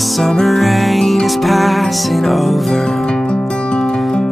summer rain is passing over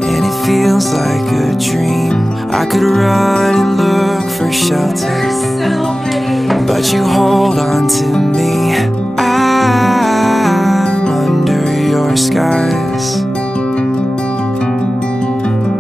And it feels like a dream. I could run and look for shelter But you hold on to me. I'm under your skies.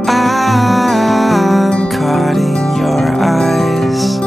I'm caught in your eyes.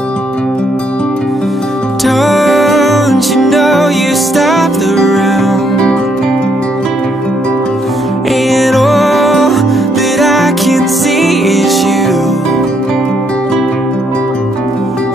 Don't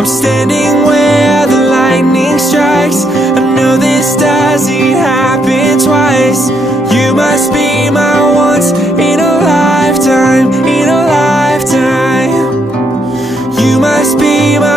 I'm standing where the lightning strikes. I know this doesn't happen twice. You must be my once in a lifetime In a lifetime. You must be my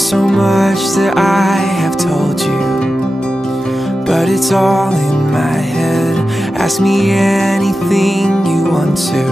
There's so much that I have told you But it's all in my head. Ask me anything you want to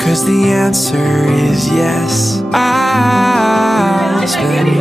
Cause the answer is yes. I'll spend